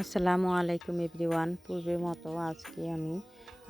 আসসালামু আলাইকুম এভরিওয়ান। পূর্বের মতো আজকে আমি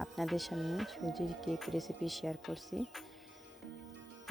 আপনাদের সামনে সুজির কেক রেসিপি শেয়ার করছি।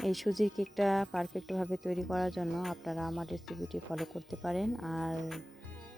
এই সুজির কেকটা পারফেক্টভাবে তৈরি করার জন্য আপনারা আমার রেসিপিটি ফলো করতে পারেন। আর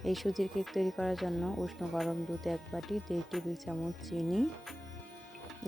এই সুজির কেক তৈরি করার জন্য উষ্ণ গরম দুধ এক বাটি দেড় টেবিল চামচ চিনি,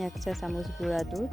এক চা চামচ গুঁড়া দুধ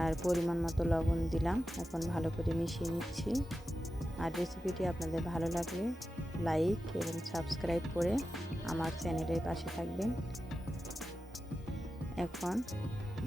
আর পরিমাণ মতো লবণ দিলাম। এখন ভালো করে মিশিয়ে নিচ্ছি। আর রেসিপিটি আপনাদের ভালো লাগলে লাইক এবং সাবস্ক্রাইব করে আমার চ্যানেলের পাশে থাকবেন। এখন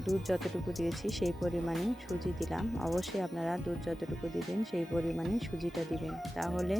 দুধ যতটুকু দিয়েছি সেই পরিমাণে সুজি দিলাম। অবশ্যই আপনারা দুধ যতটুকু দিবেন সেই পরিমাণে সুজিটা দিবেন। তাহলে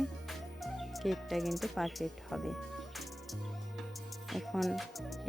কেকটা কিন্তু পারফেক্ট হবে। এখন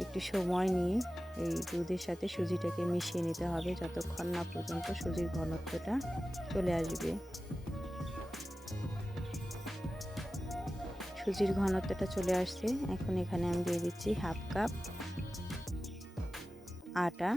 একটু সময় নিয়ে এই দুধের সাথে সুজিটাকে মিশিয়ে নিতে হবে। যতক্ষণ না পর্যন্ত সুজির ঘনত্বটা চলে আসবে। সুজির ঘনত্বটা চলে আসছে। এখন এখানে আমি দিয়ে দিচ্ছি হাফ কাপ আটা।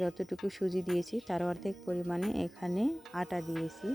যতটুকু সুজি দিয়েছি তার অর্ধেক পরিমাণে এখানে আটা দিয়েছি।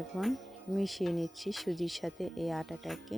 এখন মিশিয়ে নিচ্ছি সুজির সাথে এই আটাটাকে।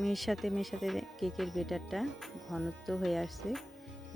মেশাতে মেশাতে কেকের বেটারটা ঘনত্ব হয়ে আসছে।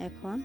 এখন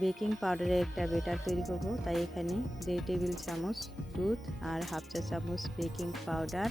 বেকিং পাউডারের একটা বেটার তৈরি করব। তাই এখানে দেড় টেবিল চামচ দুধ আর হাফ চা চামচ বেকিং পাউডার,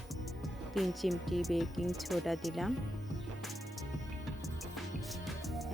তিন চিমটি বেকিং সোডা দিলাম।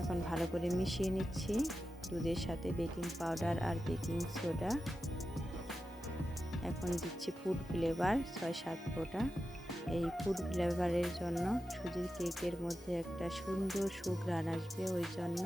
এখন ভালো করে মিশিয়ে নিচ্ছি দুধের সাথে বেকিং পাউডার আর বেকিং সোডা। এখন দিচ্ছি ফুড ফ্লেভার ছয় সাত ফোঁটা। এই ফুড ফ্লেভারের জন্য সুজির কেকের মধ্যে একটা সুন্দর সুঘ্রাণ আসবে ওই জন্য।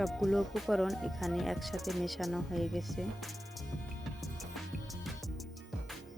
সবগুলো উপকরণ এখানে একসাথে মেশানো হয়ে গেছে।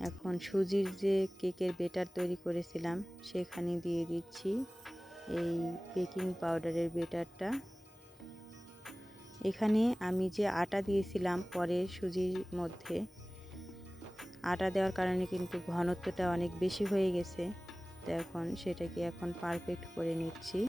এখন সুজির যে কেকের বেটার তৈরি করেছিলাম, সেখানে দিয়ে দিচ্ছি এই বেকিং পাউডারের বেটারটা। এখানে আমি যে আটা দিয়েছিলাম পরে সুজির মধ্যে, আটা দেওয়ার কারণে কিন্তু ঘনত্বটা অনেক বেশি হয়ে গেছে, তো এখন সেটাকে এখন পারফেক্ট করে নিচ্ছি।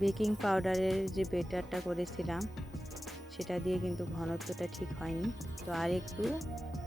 বেকিং পাউডারের যে বেটারটা করেছিলাম, সেটা দিয়ে কিন্তু ঘনত্বটা ঠিক হয়নি। তো আর একটু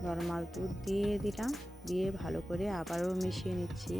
নর্মাল দুধ দিয়ে দিলাম, দিয়ে ভালো করে আবারও মিশিয়ে নিচ্ছি।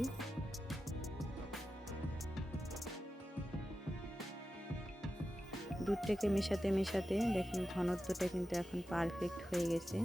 দুধটাকে মেশাতে মেশাতে দেখুন ঘনত্বটা কিন্তু এখন পারফেক্ট হয়ে গেছে।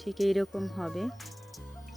ঠিক এইরকম হবে।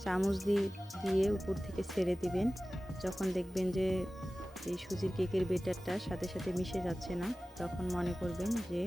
চামচ দিয়ে দিয়ে উপর থেকে ছেড়ে দিবেন। যখন দেখবেন যে এই সুজির কেকের বেটারটা সাথে সাথে মিশে যাচ্ছে না, তখন মনে করবেন যে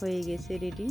হয়ে গেছে রেডি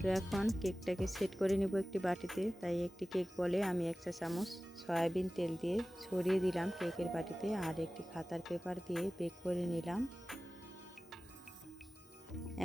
তো এখন কেকটাকে সেট করে নেব একটি বাটিতে। তাই একটি কেক বলে আমি এক চা চামচ সয়াবিন তেল দিয়ে ছড়িয়ে দিলাম কেকের বাটিতে আর একটি খাতার পেপার দিয়ে বেক করে নিলাম।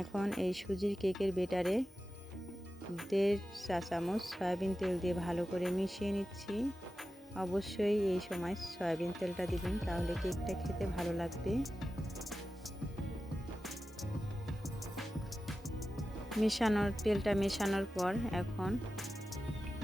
এখন এই সুজির কেকের বেটারে দেড় চা চামচ সয়াবিন তেল দিয়ে ভালো করে মিশিয়ে নিচ্ছি। অবশ্যই এই সময় সয়াবিন তেলটা দিবেন, তাহলে কেকটা খেতে ভালো লাগবে। মেশানোর, তেলটা মেশানোর পর এখন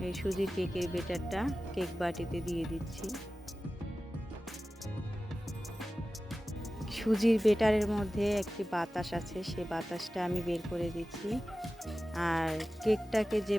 এই সুজির কেকের বেটারটা কেক বাটিতে দিয়ে দিচ্ছি। সুজির বেটারের মধ্যে একটি বাতাস আছে সেই বাতাসটা আমি বের করে দিচ্ছি। আর কেকটাকে যে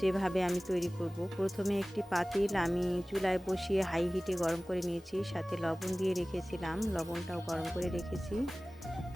যেভাবে আমি তৈরি করব। প্রথমে একটি পাতিল আমি চুলায় বসিয়ে হাই হিটে গরম করে নিয়েছি, সাথে লবণ দিয়ে রেখেছিলাম, লবণটাও গরম করে রেখেছি।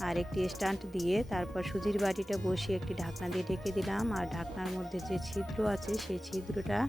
আর একটি স্ট্যান্ড দিয়ে তারপর সুজির বাটিটা বসিয়ে একটি ঢাকনা দিয়ে ঢেকে দিলাম। আর ঢাকনার মধ্যে যে ছিদ্র আছে, সেই ছিদ্রটা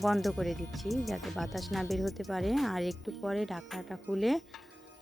বন্ধ করে দিচ্ছি যাতে বাতাস না বের হতে পারে। আর একটু পরে ঢাকনাটা খুলে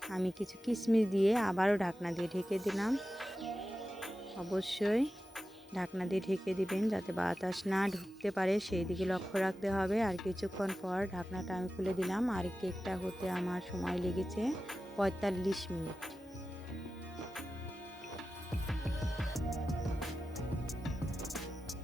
আমি কিছু কিশমিশ দিয়ে আবারও ঢাকনা দিয়ে ঢেকে দিলাম। অবশ্যই ঢাকনা দিয়ে ঢেকে দিবেন যাতে বাতাস না ঢুকতে পারে। সেই দিকে লক্ষ্য রাখতে হবে। আর কিছুক্ষণ পর ঢাকনাটা আমি খুলে দিলাম। আর কেকটা হতে আমার সময় লেগেছে পঁয়তাল্লিশ মিনিট।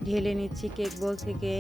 ঢেলে নিচ্ছি কেক বোল থেকে।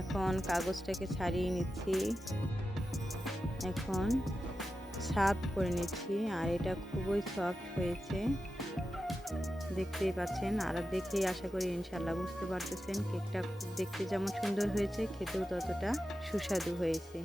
এখন কাগজটাকে ছাড়িয়ে নিচ্ছি। এখন সাফ করে নিচ্ছি, আর এটা খুবই সফট হয়েছে। দেখতেই পাচ্ছেন, আর দেখেই আশা করি ইনশাল্লাহ বুঝতে পারতেছেন, কেকটা দেখতে যেমন সুন্দর হয়েছে, খেতেও ততটা সুস্বাদু হয়েছে।